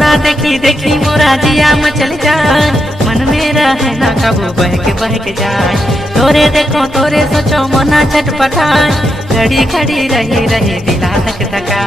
तोरा देखी देखी मोरा जिया मचल जाए मन में रहे ना कबू बहक बहक जाए तोरे देखो तोरे सोचो मना छटपटाए घड़ी घड़ी रही रही दिला धक धका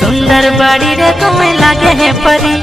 सुंदर बड़ी रे तुम्हें लागे है परी।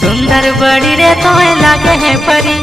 सुंदर बड़ी रे तुम्हें लागे है परी।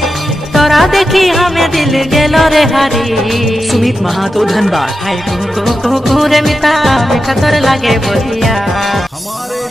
तोरा देखी हमें दिल गेलो रे हरी। सुमित महातो धनबाद हाय कुकू कुकू रे मिता मीठा तोर लागे बोलिया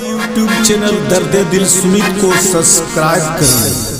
YouTube चैनल दर्द दिल सुमित को सब्सक्राइब करें